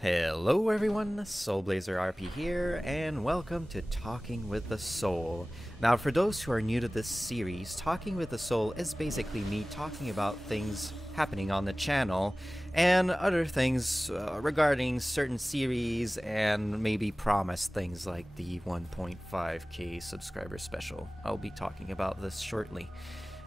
Hello everyone, Soulblazer RP here, and welcome to Talking with the Soul. Now for those who are new to this series, Talking with the Soul is basically me talking about things happening on the channel, and other things uh, regarding certain series, and maybe promise things like the 1.5k subscriber special. I'll be talking about this shortly.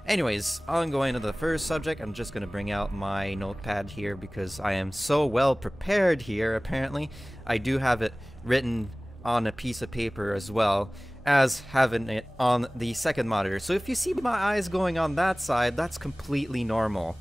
Anyways, on going to the first subject, I'm just going to bring out my notepad here because I am so well prepared here, apparently. I do have it written on a piece of paper as well as having it on the second monitor. So if you see my eyes going on that side, that's completely normal.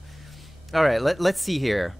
Alright, let, let's see here.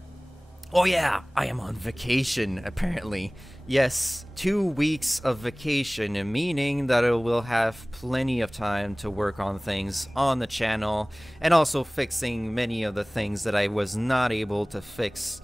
Oh yeah, I am on vacation, apparently. Yes, two weeks of vacation, meaning that I will have plenty of time to work on things on the channel, and also fixing many of the things that I was not able to fix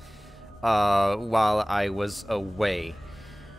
uh, while I was away.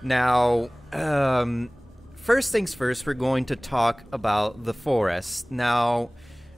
Now, um, first things first, we're going to talk about the forest. Now,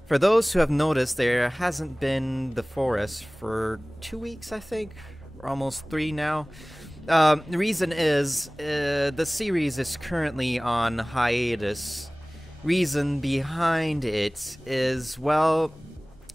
for those who have noticed, there hasn't been the forest for two weeks, I think, or almost three now. Um, the reason is uh, the series is currently on hiatus. Reason behind it is, well,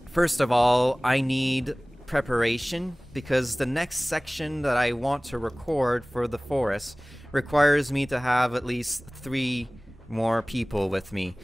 first of all, I need preparation because the next section that I want to record for the forest requires me to have at least three more people with me.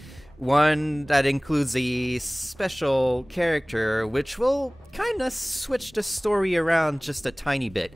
One that includes a special character, which will kind of switch the story around just a tiny bit.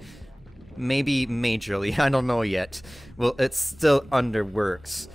Maybe majorly, I don't know yet. Well, it's still under works.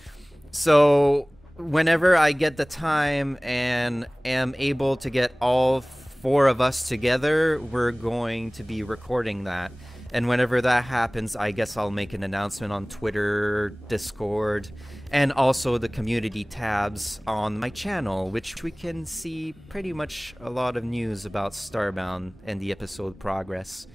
So, whenever I get the time and am able to get all four of us together, we're going to be recording that. And whenever that happens, I guess I'll make an announcement on Twitter, Discord, and also the community tabs on my channel, which we can see pretty much a lot of news about Starbound and the episode progress.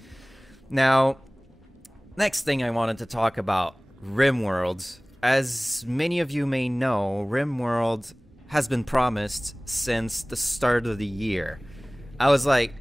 Now, next thing I wanted to talk about RimWorld. As many of you may know, RimWorld has been promised since the start of the year. I was like,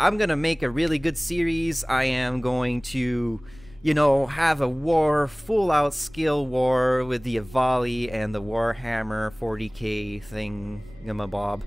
I'm gonna make a really good series. I am going to, you know, have a war, full out skill war with the Avali and the Warhammer 40k thing, bob.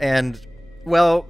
And, well,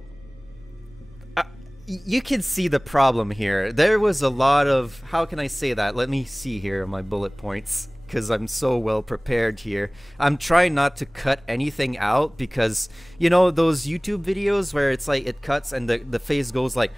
uh, you can see the problem here. There was a lot of, how can I say that? Let me see here my bullet points because I'm so well prepared here. I'm trying not to cut anything out because, you know, those YouTube videos where it's like it cuts and the, the face goes like,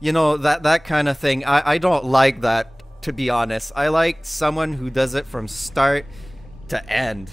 you know, that, that kind of thing. I, I don't like that, to be honest. I like someone who does it from start to end.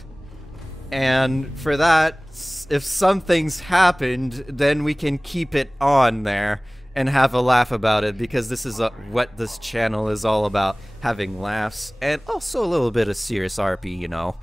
And for that, if something's happened, then we can keep it on there and have a laugh about it because this is a, what this channel is all about having laughs and also a little bit of serious RP, you know.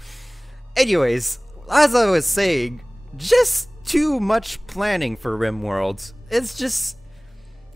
Anyways, as I was saying, just too much planning for RimWorld. It's just.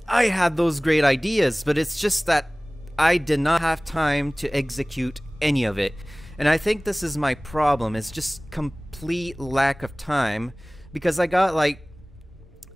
I had those great ideas, but it's just that I did not have time to execute any of it. And I think this is my problem, it's just complete lack of time. Because I got like.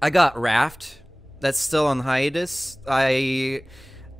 I got Raft, that's still on hiatus. I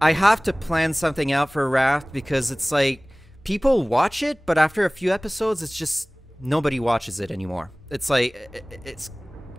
I have to plan something out for Raft because it's like people watch it, but after a few episodes, it's just nobody watches it anymore. It's like it's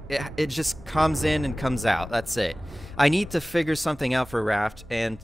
it, it just comes in and comes out. That's it. I need to figure something out for Raft, and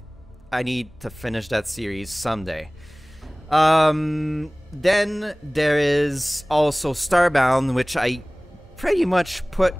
I need to finish that series someday. Um, then there is also Starbound, which I pretty much put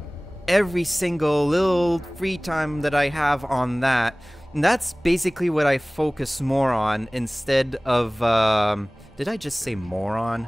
every single little free time that I have on that. And that's basically what I focus more on instead of, um, did I just say moron?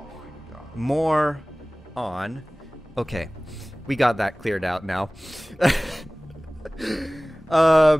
More on. Okay, we got that cleared out now. uh,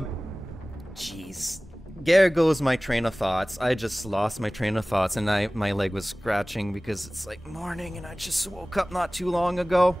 jeez. There goes my train of thoughts. I just lost my train of thoughts and I my leg was scratching because it's like morning and I just woke up not too long ago.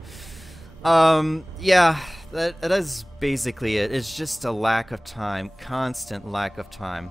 Um, yeah, that, that is basically it. It's just a lack of time, constant lack of time.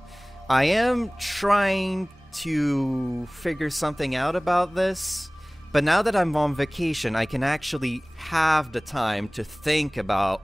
I am trying to figure something out about this, but now that I'm on vacation, I can actually have the time to think about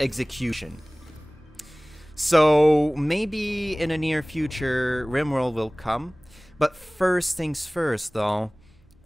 execution. So maybe in the near future, RimWorld will come. But first things first, though,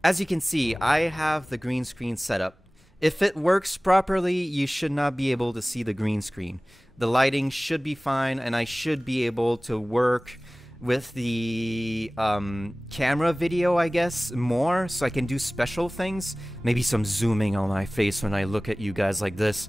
as you can see, I have the green screen set up. If it works properly, you should not be able to see the green screen. The lighting should be fine, and I should be able to work with the um, camera video, I guess, more, so I can do special things. Maybe some zooming on my face when I look at you guys like this.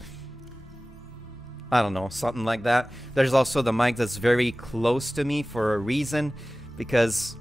I don't know, something like that. There's also the mic that's very close to me for a reason, because,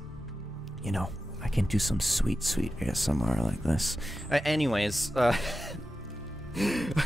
you know, I can do some sweet, sweet ASMR like this. Uh, anyways, uh,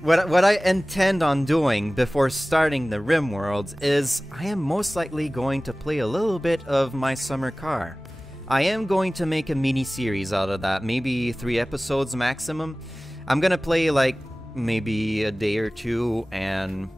what, what I intend on doing before starting the RimWorld is I am most likely going to play a little bit of My Summer Car. I am going to make a mini series out of that, maybe three episodes maximum. I'm gonna play like maybe a day or two and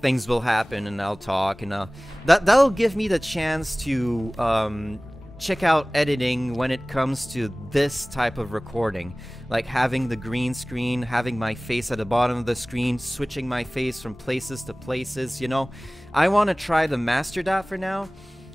things will happen and I'll talk and I'll, that that'll give me the chance to um, check out editing when it comes to this type of recording like having the green screen having my face at the bottom of the screen switching my face from places to places you know I want to try the master dot for now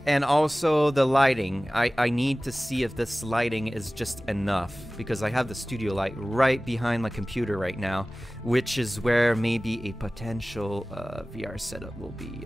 and also the lighting. I, I need to see if this lighting is just enough because I have the studio light right behind my computer right now, which is where maybe a potential uh, VR setup will be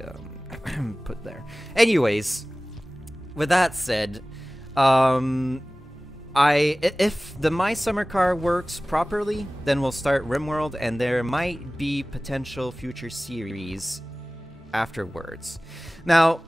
um, put there. Anyways, with that said, um, I if the My Summer Car works properly, then we'll start RimWorld, and there might be potential future series afterwards. Now,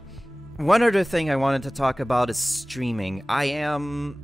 one other thing I wanted to talk about is streaming. I am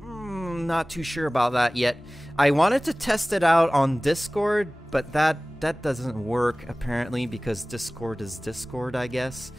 mm, not too sure about that yet. I wanted to test it out on Discord, but that that doesn't work apparently because Discord is Discord, I guess.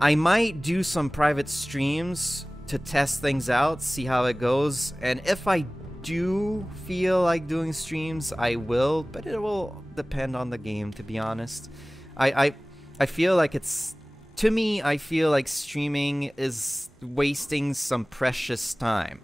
I might do some private streams to test things out, see how it goes, and if I do feel like doing streams, I will, but it will depend on the game to be honest. I I I feel like it's to me, I feel like streaming is wasting some precious time.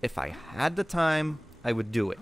If I had the time, I would do it.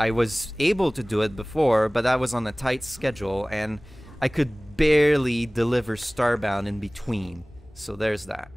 I was able to do it before, but I was on a tight schedule and I could barely deliver Starbound in between. So there's that.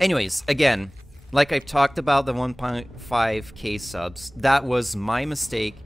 Anyways, again, like I've talked about the 1.5k subs, that was my mistake.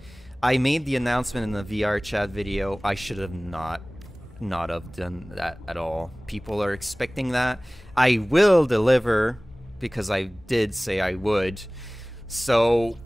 I made the announcement in the VRChat video. I should have not not have done that at all. People are expecting that. I will deliver because I did say I would. So,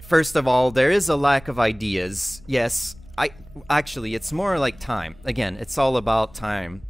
first of all, there is a lack of ideas. Yes, I actually it's more like time. Again, it's all about time.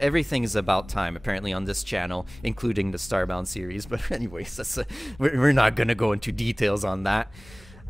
Everything is about time, apparently, on this channel, including the Starbound series. But anyways, that's a, we're, we're not gonna go into details on that.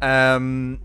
Um,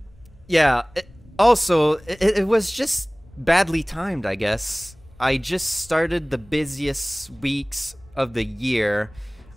yeah. It, also, it, it was just badly timed, I guess. I just started the busiest weeks of the year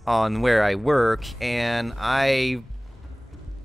on where I work, and I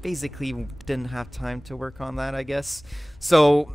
basically didn't have time to work on that, I guess. So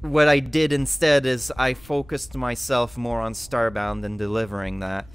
what I did instead is I focused myself more on Starbound and delivering that.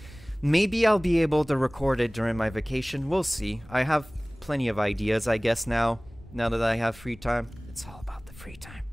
Maybe I'll be able to record it during my vacation. We'll see. I have plenty of ideas, I guess, now, now that I have free time. It's all about the free time.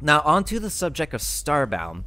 Now, onto the subject of Starbound.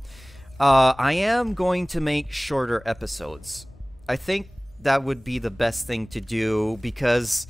Uh, I am going to make shorter episodes. I think that would be the best thing to do because,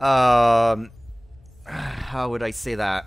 um, how would I say that?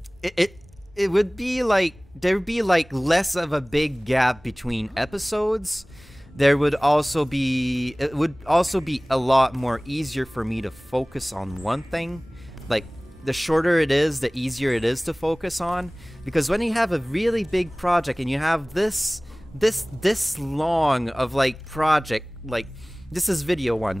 It, it it would be like there'd be like less of a big gap between episodes. There would also be it would also be a lot more easier for me to focus on one thing, like the shorter it is, the easier it is to focus on. Because when you have a really big project and you have this this this long of like project like this is video one,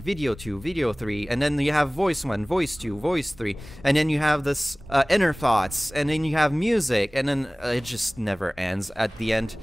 video two, video three, and then you have voice one, voice two, voice three, and then you have this uh, inner thoughts, and then you have music, and then uh, it just never ends at the end.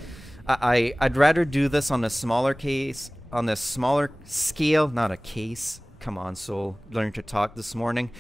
I, I would rather do this on a smaller case, on a smaller scale, not a case. Come on, soul, learn to talk this morning,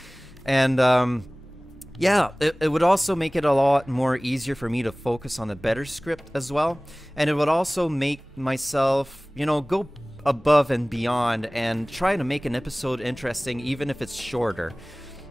and um, yeah, it, it would also make it a lot more easier for me to focus on a better script as well. And it would also make myself, you know, go above and beyond and try to make an episode interesting even if it's shorter.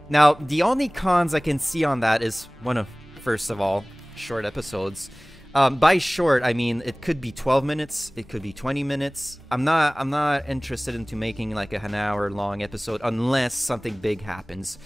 Now, the only cons I can see on that is one of, first of all, short episodes. Um, by short, I mean it could be 12 minutes, it could be 20 minutes. I'm not I'm not interested into making like a, an hour long episode unless something big happens.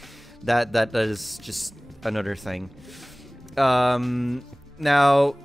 That that, that is just another thing. Um, now,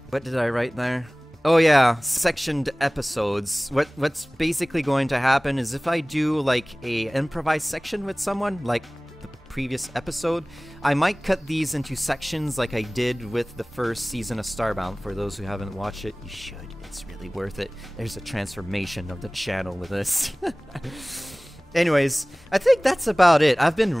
what did I write there? Oh yeah, sectioned episodes. What what's basically going to happen is if I do like a improvised section with someone, like the previous episode. I might cut these into sections like I did with the first season of Starbound. For those who haven't watched it, you should. It's really worth it. There's a transformation of the channel with this. Anyways, I think that's about it. I've been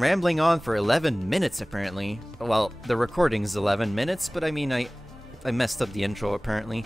rambling on for 11 minutes apparently. Well, the recording's 11 minutes, but I mean, I, I messed up the intro apparently.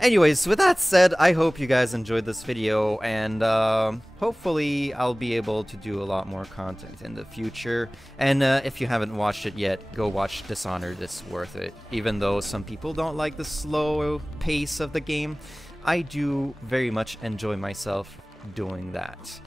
Anyways, with that said, I hope you guys enjoyed this video, and uh, hopefully I'll be able to do a lot more content in the future. And uh, if you haven't watched it yet, go watch Dishonored, it's worth it. Even though some people don't like the slow pace of the game, I do very much enjoy myself doing that.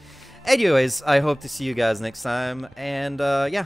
Anyways, I hope to see you guys next time, and uh, yeah.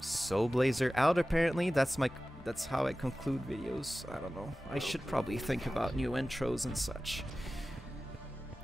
Soulblazer out apparently, that's my that's how I conclude videos. I don't know. I should probably think about new intros and such.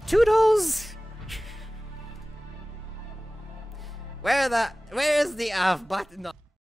Toodles! Where the... Where is the off button?